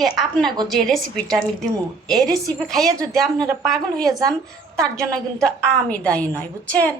আজকে আপনাকে যে রেসিপিটা আমি দিমু, এই রেসিপি খাইয়ে যদি আপনারা পাগল হয়ে যান, তার জন্য কিন্তু আমি দায়ী নয়, বুঝছেন?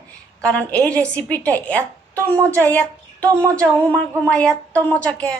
কারণ এই রেসিপিটা এত মজা এত মজা উমা গুমা এত মজাকে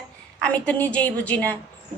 আমি তো নিজেই বুঝি না।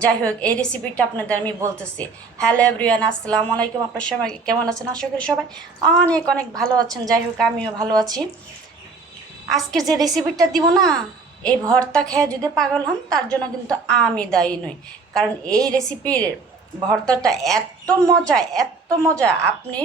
যাই হোক, এই রেসিপিটা আপনাদের আমি বলতেছি। হ্যালো এভরিওয়ান আসসালামু আলাইকুম। আপনার সবাই কেমন আছেন? আশা করি সবাই অনেক অনেক ভালো আছেন। যাই হোক, আমিও ভালো আছি। আজকে যে রেসিপিটা দিব না এই ভর্তা খেয়ে যদি পাগল হন, তার জন্য কিন্তু আমি দায়ী নই। কারণ এই রেসিপির ভর্তাটা এত মজা এত মজা। আপনি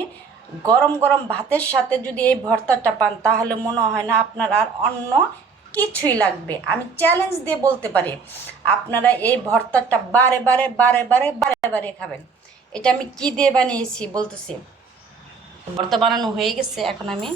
গরম গরম ভাতের সাথে যদি এই ভর্তাটা পান, তাহলে মনে হয় না আপনার আর অন্য কিছুই লাগবে। আমি চ্যালেঞ্জ দিয়ে বলতে পারি, আপনারা এই ভর্তাটা বারে বারে বারে বারে বারে বারে খাবেন। এটা আমি কি দিয়ে বানিয়েছি বলতেছি। ভর্তা বানানো হয়ে গেছে, এখন আমি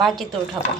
বাটিতে উঠাবো।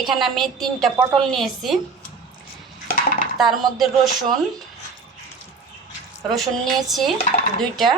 এখানে আমি তিনটা পটল নিয়েছি। তার মধ্যে রসুন রসুন নিয়েছি দুইটা।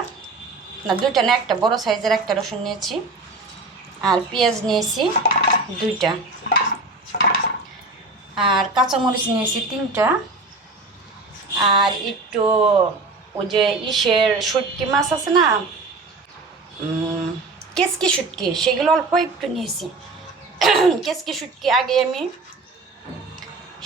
না দুইটা না, একটা, বড় সাইজের একটা রসুন নিয়েছি। আর পেঁয়াজ নিয়েছি দুইটা। আর কাঁচামরিচ নিয়েছি তিনটা। আর একটু ওই যে ইসের শুটকি মাছ আছে না কেসকি শুটকি, সেগুলো অল্প একটু নিয়েছি। কেসকি শুটকি আগে আমি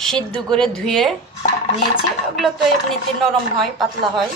সিদ্ধ করে ধুয়ে নিয়েছি। ওগুলো তো এমনিতে নরম হয়, পাতলা হয়।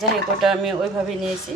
যাই হোক, ওটা আমি ওইভাবে নিয়েছি।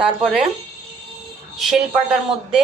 তারপরে শিলপাটার মধ্যে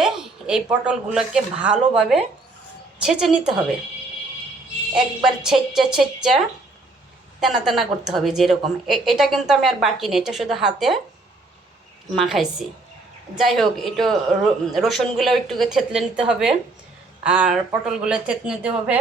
এই পটলগুলোকে ভালোভাবে ছেঁচে নিতে হবে। একবার ছেচ্চা ছেচ্চা তেনা তেনা করতে হবে যেরকম। এটা কিন্তু আমি আর বাটি নেই, এটা শুধু হাতে মাখাইছি। যাই হোক, একটু রসুনগুলো একটু থেতলে নিতে হবে। আর পটলগুলো থেতলে নিতে হবে।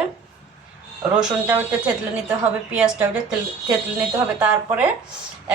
রসুনটাও একটু থেতলে নিতে হবে, পেঁয়াজটাও একটু থেতলে নিতে হবে। তারপরে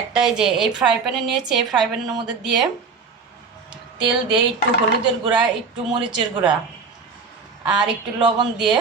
একটাই যে এই ফ্রাই প্যানে নিয়েছি, এই ফ্রাই প্যানের মধ্যে দিয়ে তেল দিয়ে একটু হলুদের গুঁড়া, একটু মরিচের গুঁড়া আর একটু লবণ দিয়ে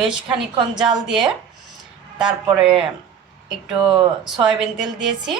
বেশ খানিক্ষণ জাল দিয়ে তারপরে একটু সয়াবিন তেল দিয়েছি।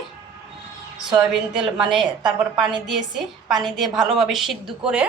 সয়াবিন তেল মানে তারপরে পানি দিয়েছি। পানি দিয়ে ভালোভাবে সিদ্ধ করে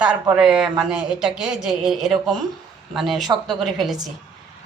তারপরে মানে এটাকে যে এরকম মানে শক্ত করে ফেলেছি।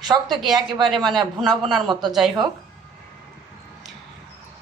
শক্ত কি একেবারে মানে ভুনা ভুনার মতো, যাই হোক।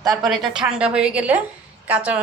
তারপর এটা ঠান্ডা হয়ে গেলে কাঁচা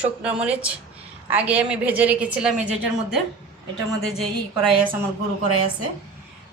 শুকনো মরিচ। আগে আমি ভেজে রেখেছিলাম এই যেটার মধ্যে। এটার মধ্যে যে ই কড়াই আছে, আমার গরু করাই আছে,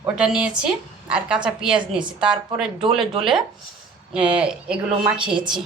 ওটা নিয়েছি আর কাঁচা পেঁয়াজ নিয়েছি। তারপরে ডোলে ডোলে এগুলো মাখিয়েছি।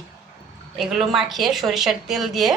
এগুলো মাখিয়ে সরিষার তেল দিয়ে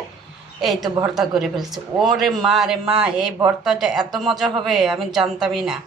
এই তো ভর্তা করে ফেলছি। ওরে মা রে মা, এই ভর্তাটা এত মজা হবে আমি জানতামই না।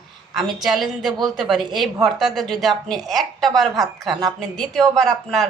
আমি চ্যালেঞ্জ দিয়ে বলতে পারি, এই ভর্তাতে যদি আপনি একটা বার ভাত খান, আপনি দ্বিতীয়বার আপনার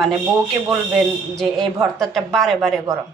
মানে বউকে বলবেন যে এই ভর্তাটা বারে বারে গরম।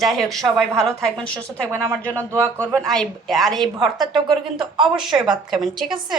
যাই হোক, সবাই ভালো থাকবেন, সুস্থ থাকবেন, আমার জন্য দোয়া করবেন। আর এই ভর্তাটা করে কিন্তু অবশ্যই ভাত খাবেন, ঠিক আছে?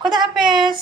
খোদা হাফেজ!